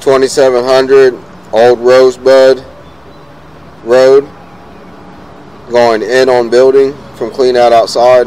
2700 Old Rosebud Road. Going in on building from clean out outside.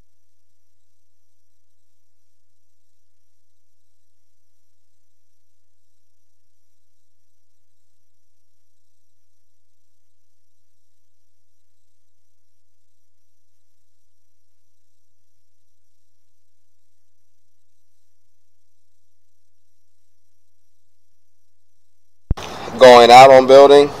Going out on building.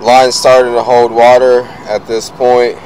Line starting to hold water at this point.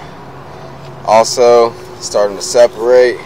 Also starting to separate.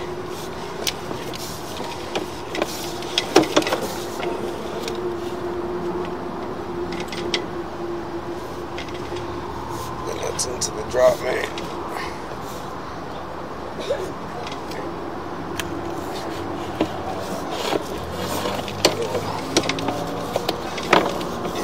That's into the drop main.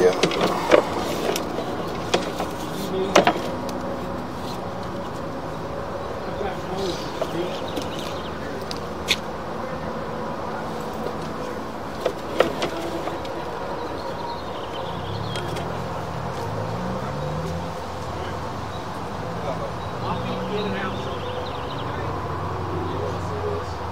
Yeah.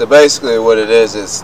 So basically, what it is is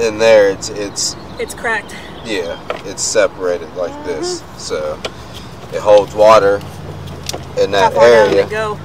in there. It's it's It's cracked. yeah, it's separated like this. So it holds water in that far down did area, go?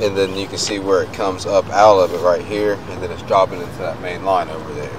and then you can see where it comes up out of it right here, and then it's dropping into that main line over there.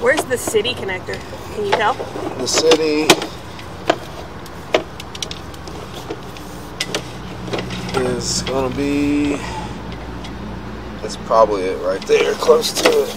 Where's the city connector? Can you tell? The city is gonna be. That's probably it right there, close to it.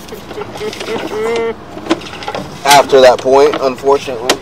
After that point, unfortunately,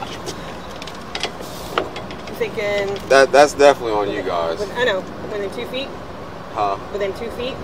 I'm thinking. that that's definitely on you guys, I know. Within two feet. huh? Within two feet.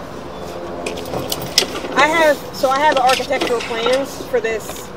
I have so I have architectural plans for this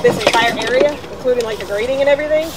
this entire area, including like the grading and everything.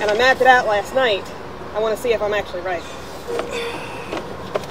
And I mapped it out last night. I want to see if I'm actually right.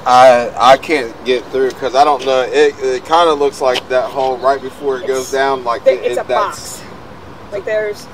I I can't get through because I don't know. It it kind of looks like that hole right before it It's- goes down. Like it, it's it- a box. Like there's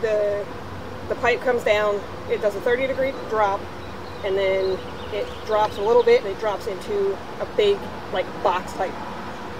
the the pipe comes down. It does a 30 degree drop, and then it drops a little bit, and it drops into a big like box type.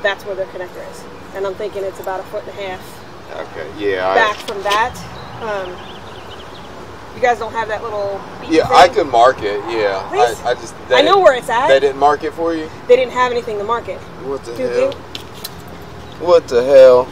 That's where the connector is. And I'm thinking it's about a foot and a half Okay, yeah, back from that. Um, you guys don't have that little. Yeah, thing? I could mark it. Yeah, I, I just I know where it's at. They didn't mark it for you. They didn't have anything to mark it. What the Do hell? What the hell?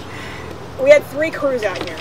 We had three crews out here.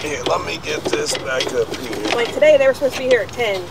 Here, let me get this back up here. Like today, they were supposed to be here at 10.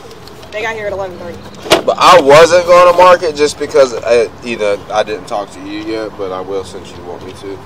They got here at 11:30. But I wasn't going to mark it just because I, you know I didn't talk to you yet, but I will since you want me to.